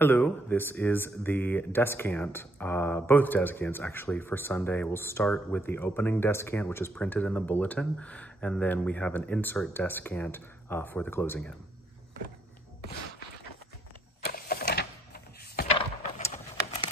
Hello, this is the descant, uh, both descants actually for Sunday. We'll start with the opening descant, which is printed in the bulletin, and then we have an insert descant uh, for the closing hymn.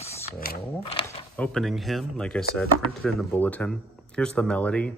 So, opening hymn, like I said, printed in the bulletin. Here's the melody.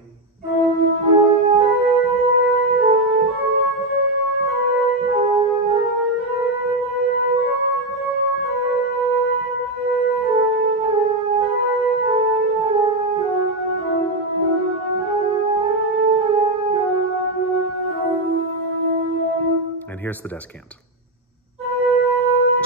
And here's the descant.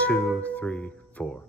Two, three, four.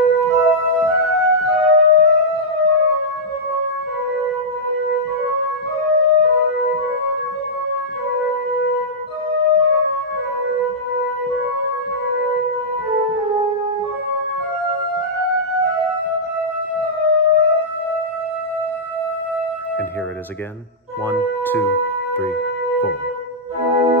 And here it is again. One, two, three, four.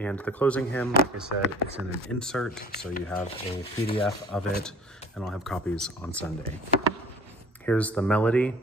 And the closing hymn, like I said, it's in an insert, so you have a PDF of it, and I'll have copies on Sunday. Here's the melody.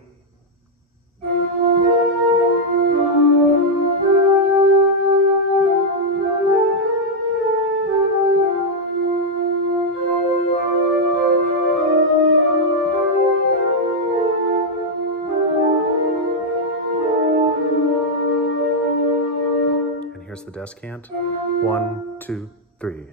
The descant. One, two, three.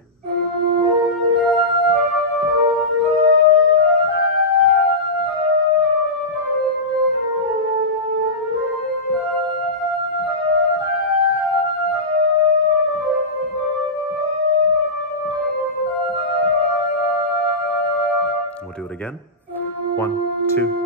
We'll do it again. One, two,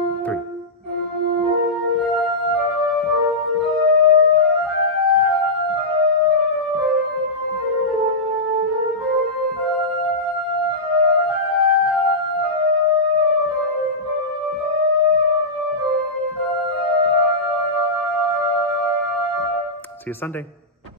See you Sunday.